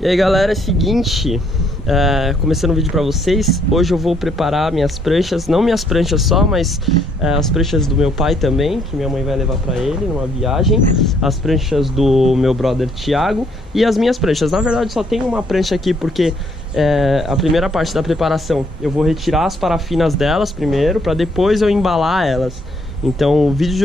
E aí galera, é o seguinte, é, começando o vídeo pra vocês, hoje eu vou preparar minhas pranchas, não minhas pranchas só, mas é, as pranchas do meu pai também, que minha mãe vai levar pra ele numa viagem, as pranchas do meu brother Thiago e as minhas pranchas. Na verdade só tem uma prancha aqui porque é, a primeira parte da preparação eu vou retirar as parafinas delas primeiro, pra depois eu embalar elas. Então o vídeo de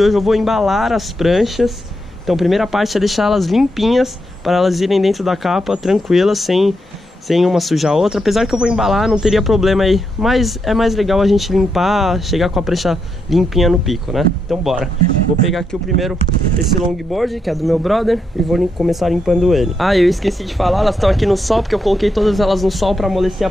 hoje eu vou embalar as pranchas, então a primeira parte é deixar elas limpinhas para elas irem dentro da capa tranquilas, sem, sem uma sujar a outra. Apesar que eu vou embalar, não teria problema aí. Mas é mais legal a gente limpar, chegar com a prancha limpinha no pico, né? Então bora. Vou pegar aqui o primeiro, esse longboard, que é do meu brother, e vou começar limpando ele. Ah, eu esqueci de falar, elas estão aqui no sol, porque eu coloquei todas elas no sol para amolecer a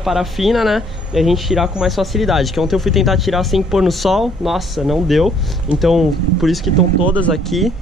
parafina, né? E a gente tirar com mais facilidade. Que ontem eu fui tentar tirar sem pôr no sol, nossa, não deu. Então, por isso que estão todas aqui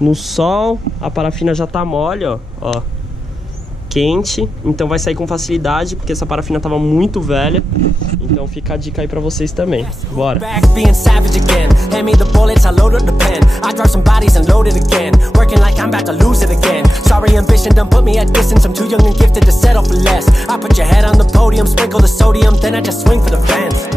no sol, a parafina já tá mole, ó, quente, então vai sair com facilidade, porque essa parafina tava muito velha, então fica a dica aí pra vocês também, bora.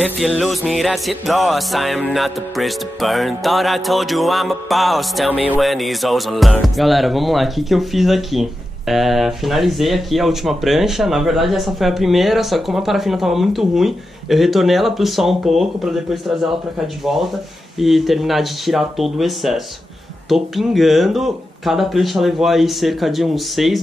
If you lose me, that's it loss. I am not the bridge to burn. Thought I told you I'm a boss. Tell me when these hoes will learn. Galera, vamos lá. O que, que eu fiz aqui? É, finalizei aqui a última prancha. Na verdade, essa foi a primeira, só que como a parafina estava muito ruim, eu retornei ela pro sol um pouco para depois trazer ela para cá de volta e terminar de tirar todo o excesso. Tô pingando. Cada prancha levou aí cerca de uns 6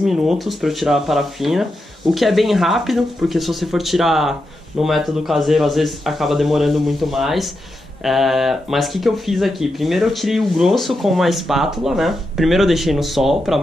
minutos para eu tirar a parafina, o que é bem rápido, porque se você for tirar no método caseiro, às vezes acaba demorando muito mais. É, mas o que, que eu fiz aqui? Primeiro eu tirei o grosso com uma espátula, né? Primeiro eu deixei no sol para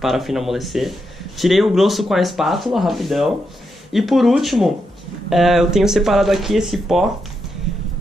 parafina amolecer. Tirei o grosso com a espátula, rapidão. E por último, é, eu tenho separado aqui esse pó,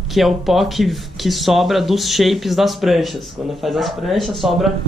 que é o pó que, que sobra dos shapes das pranchas. Quando faz as pranchas, sobra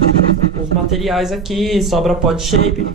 os materiais aqui, sobra pó de shape.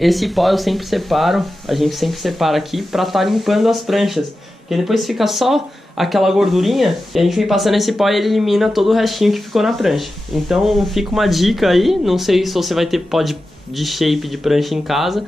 Esse pó eu sempre separo, a gente sempre separa aqui para estar tá limpando as pranchas. Porque depois fica só aquela gordurinha e a gente vem passando esse pó e ele elimina todo o restinho que ficou na prancha. Então fica uma dica aí, não sei se você vai ter pó de, de shape de prancha em casa,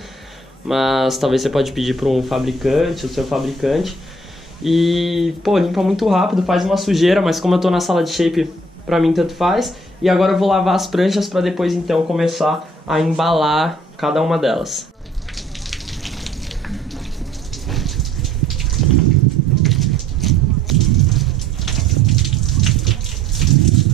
mas talvez você pode pedir para um fabricante, o seu fabricante. E, pô, limpa muito rápido, faz uma sujeira, mas como eu tô na sala de shape, pra mim tanto faz. E agora eu vou lavar as pranchas para depois então começar a embalar cada uma delas.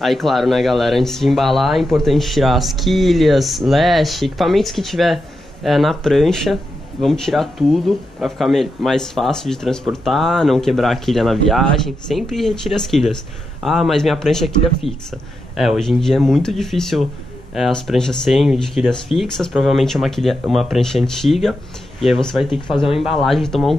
Aí, claro, né, galera, antes de embalar é importante tirar as quilhas, leste, equipamentos que tiver é, na prancha. Vamos tirar tudo para ficar mais fácil de transportar, não quebrar a quilha na viagem. Sempre retire as quilhas. Ah, mas minha prancha é quilha fixa. É, hoje em dia é muito difícil é, as pranchas sem de quilhas fixas, provavelmente é uma, quilha, uma prancha antiga, e aí você vai ter que fazer uma embalagem, tomar um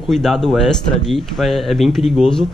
cuidado extra ali, que vai, é bem perigoso,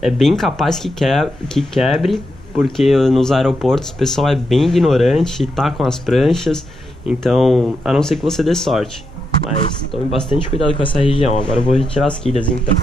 é bem capaz que, que, que quebre, porque nos aeroportos o pessoal é bem ignorante, tá com as pranchas, então, a não ser que você dê sorte. Mas tome bastante cuidado com essa região. Agora eu vou retirar as quilhas então.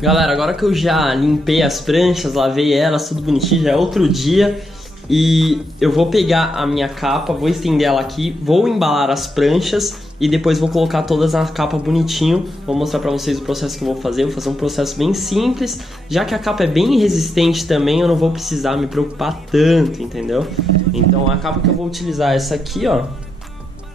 Galera, agora que eu já limpei as pranchas, lavei elas, tudo bonitinho, já é outro dia e eu vou pegar a minha capa, vou estender ela aqui, vou embalar as pranchas e depois vou colocar todas na capa bonitinho. Vou mostrar pra vocês o processo que eu vou fazer. Vou fazer um processo bem simples, já que a capa é bem resistente também, eu não vou precisar me preocupar tanto, entendeu? Então a capa que eu vou utilizar é essa aqui, ó.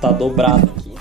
Tá dobrada aqui.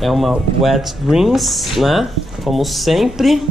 É uma Wet Greens, né? Como sempre.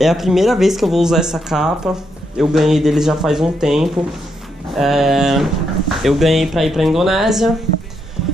É a primeira vez que eu vou usar essa capa eu ganhei deles já faz um tempo. É, eu ganhei para ir para Indonésia.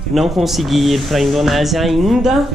Não consegui ir para Indonésia ainda,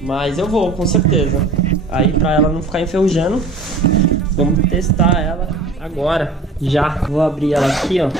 mas eu vou com certeza. Aí para ela não ficar enferrujando, vamos testar ela agora. Já vou abrir ela aqui, ó.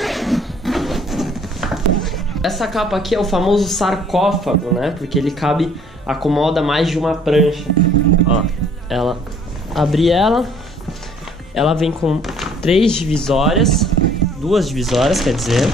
Essa capa aqui é o famoso sarcófago, né? Porque ele cabe, acomoda mais de uma prancha. Ó, ela abri ela, ela vem com três divisórias, duas divisórias, quer dizer,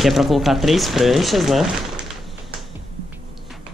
que é para colocar três pranchas, né?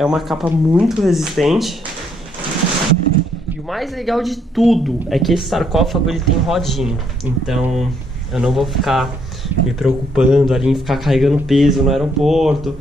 é uma capa muito resistente. E o mais legal de tudo é que esse sarcófago ele tem rodinha. Então eu não vou ficar me preocupando ali em ficar carregando peso no aeroporto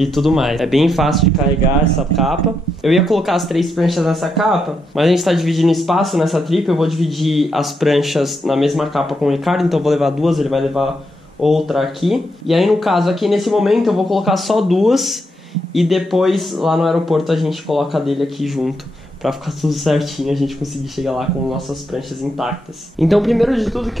e tudo mais. É bem fácil de carregar essa capa. Eu ia colocar as três pranchas nessa capa, mas a gente está dividindo espaço nessa trip. Eu vou dividir as pranchas na mesma capa com o Ricardo, então eu vou levar duas, ele vai levar outra aqui. E aí, no caso, aqui nesse momento, eu vou colocar só duas e depois lá no aeroporto a gente coloca a dele aqui junto para ficar tudo certinho, a gente conseguir chegar lá com nossas pranchas intactas. Então, primeiro de tudo, o que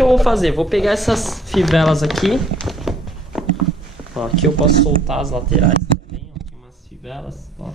eu vou fazer? Vou pegar essas fivelas aqui. Ó, aqui eu posso soltar as laterais também, ó, aqui umas fivelas, ó.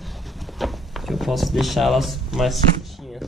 Que eu posso deixar elas mais soltinhas,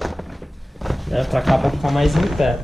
né, pra cá pra ficar mais em pé.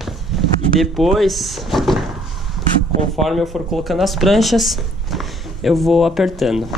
E depois, conforme eu for colocando as pranchas, eu vou apertando.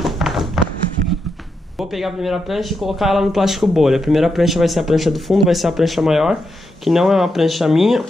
Vou pegar a primeira prancha e colocar ela no plástico bolha. A primeira prancha vai ser a prancha do fundo, vai ser a prancha maior, que não é uma prancha minha,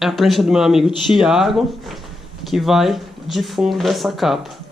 é a prancha do meu amigo Tiago, que vai de fundo dessa capa.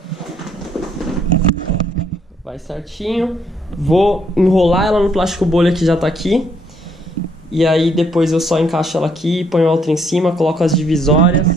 Vai certinho. Vou enrolar ela no plástico bolha que já tá aqui. E aí depois eu só encaixo ela aqui, ponho outra em cima, coloco as divisórias.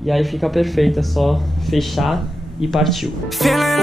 E aí fica perfeita, é só fechar e partiu. Feeling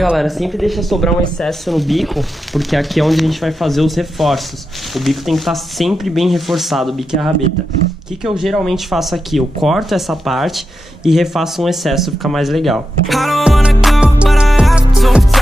galera, sempre deixa sobrar um excesso no bico Porque aqui é onde a gente vai fazer os reforços o bico tem que estar tá sempre bem reforçado, o bico e a rabeta. O que, que eu geralmente faço aqui? Eu corto essa parte e refaço um excesso, fica mais legal. bitch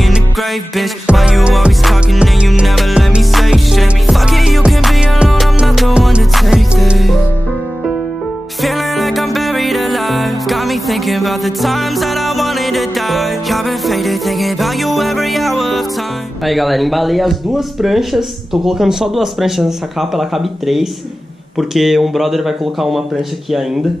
Aí galera, embalei as duas pranchas. Tô colocando só duas pranchas nessa capa, ela cabe três Porque um brother vai colocar uma prancha aqui ainda.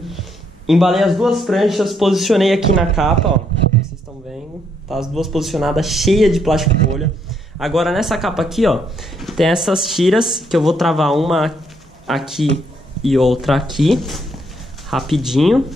Embalei as duas pranchas, posicionei aqui na capa, ó. Vocês estão vendo? Tá as duas posicionadas, cheia de plástico bolha. Agora nessa capa aqui, ó, tem essas tiras que eu vou travar uma aqui e outra aqui, rapidinho.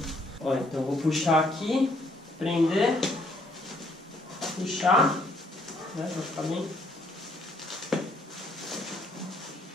Ó, então vou puxar aqui, prender, puxar, né, pra ficar bem,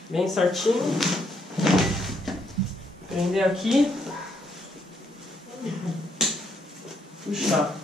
bem certinho. Prender aqui, puxar.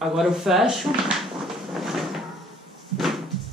Agora eu fecho.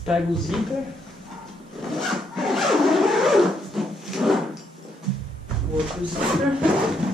Pego o zíper. Outro zíper.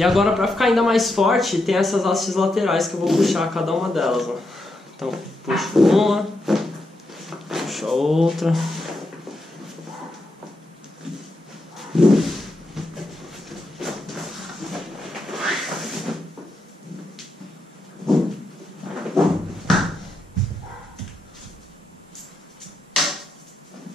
E agora para ficar ainda mais forte, tem essas hastes laterais que eu vou puxar cada uma delas, ó. Então, puxo uma, puxo a outra.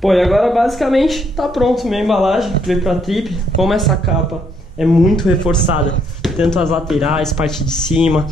Pô, e agora basicamente tá pronto minha embalagem veio pra trip. Como essa capa é muito reforçada, tanto as laterais, parte de cima,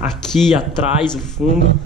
aqui atrás, o fundo.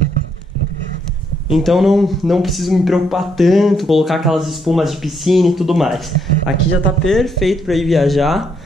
Então não, não preciso me preocupar tanto, colocar aquelas espumas de piscina e tudo mais. Aqui já tá perfeito para ir viajar,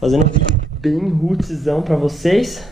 fazendo um vídeo bem rootzão para vocês.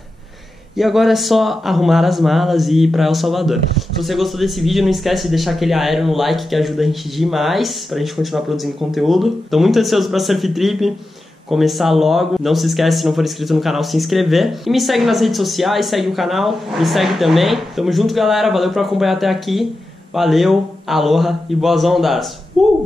E agora é só arrumar as malas e ir para El Salvador. Se você gostou desse vídeo, não esquece de deixar aquele aéreo no like que ajuda a gente demais pra gente continuar produzindo conteúdo. Tô muito ansioso pra Surf Trip começar logo. Não se esquece, se não for inscrito no canal, se inscrever. E me segue nas redes sociais, segue o canal, me segue também. Tamo junto, galera. Valeu por acompanhar até aqui. Valeu, aloha e boas ondas! Uh!